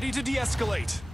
ready to de-escalate.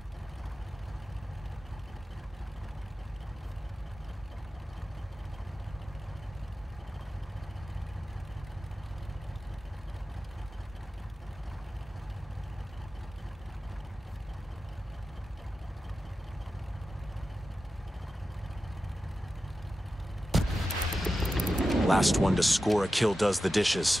Last one to score a kill does the dishes.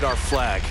planted our flag.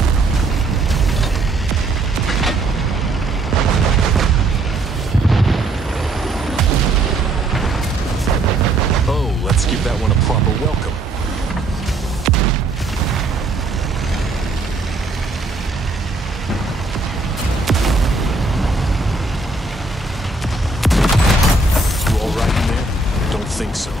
think so.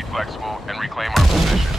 be flexible and reclaim our position.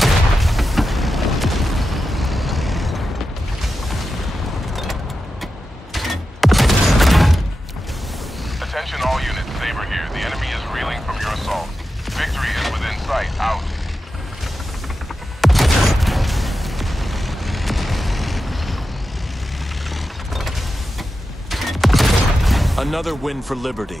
another win for Liberty.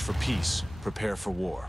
for peace, prepare for war.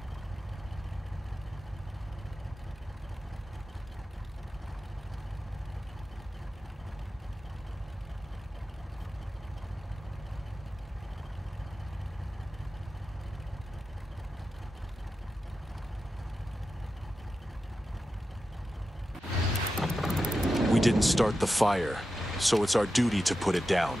didn't start the fire, so it's our duty to put it down.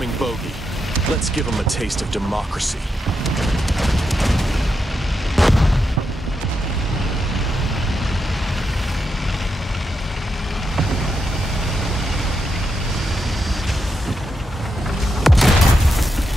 Incoming bogey. Let's give him a taste of democracy.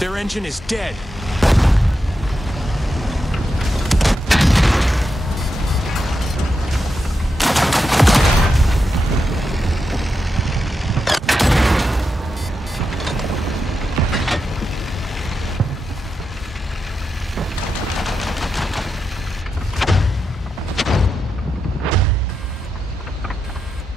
Their engine is dead.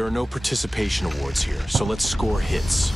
There are no participation awards here, so let's score hits.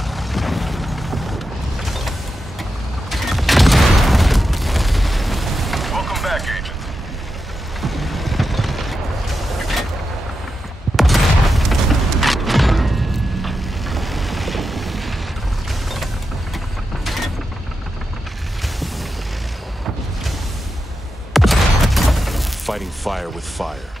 Fighting fire with fire.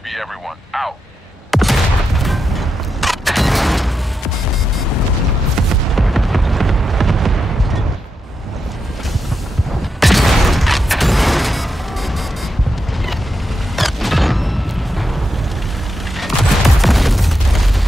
RTB everyone. Out.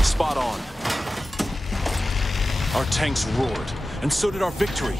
Spot on. Our tanks roared, and so did our victory.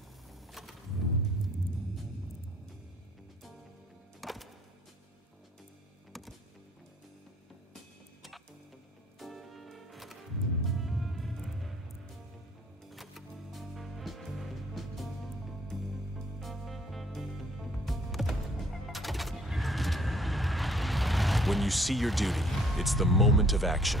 When you see your duty, it's the moment of action.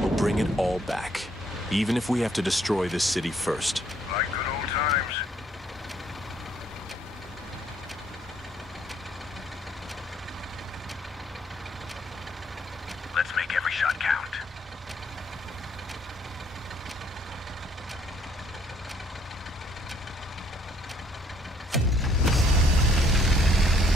We'll bring it all back, even if we have to destroy this city first.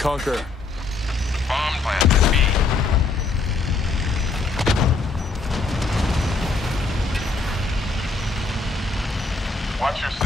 Conquer. Bomb planted. B. Watch your six.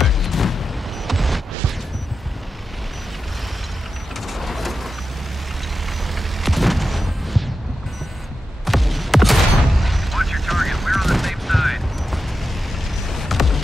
Watch your target. We're on the safe side.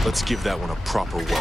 Let's give that one a proper welcome.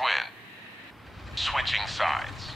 Win. Switching sides.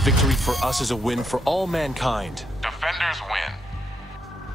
Victory for us is a win for all mankind. Defenders win.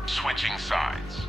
Switching sides.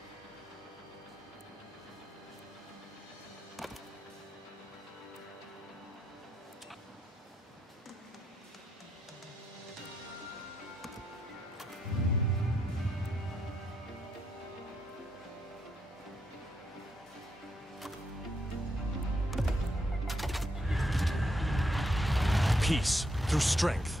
Peace through strength.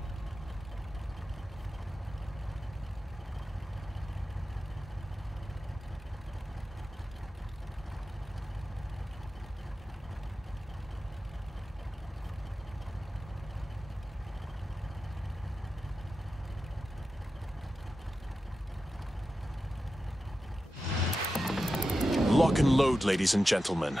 Load, ladies and gentlemen.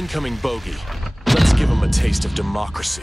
Incoming bogey. Let's give him a taste of democracy.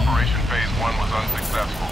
Operation Phase 1 was unsuccessful.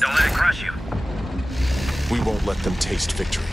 Don't let it crush you. We won't let them taste victory.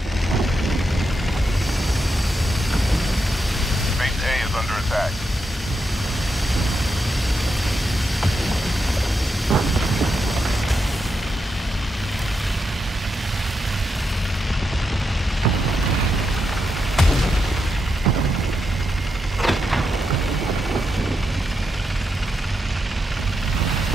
Base A is under attack.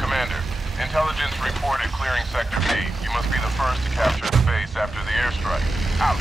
Commander, intelligence reported clearing Sector B. You must be the first to capture the base after the airstrike. Out.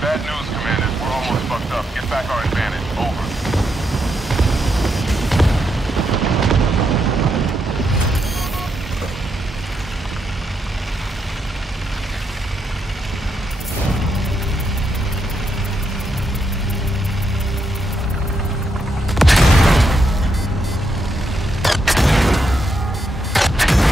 Bad news, Commanders. We're almost fucked up. Get back our advantage. Over.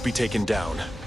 Won't be taken down.